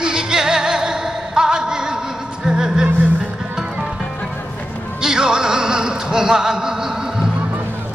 이게 아닌데 이러는 동안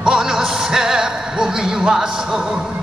어느새 봄이 와서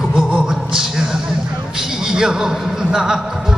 꽃은 피어나고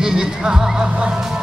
你他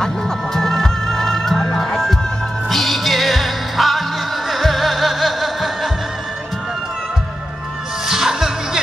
갔는가 봐. 이게 아닌데 사는 게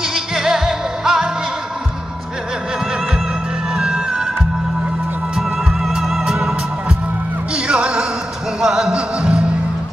이게 아닌데 이러는 동안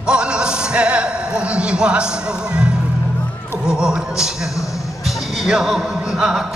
어느새 봄이 와서 꽃은 피어나고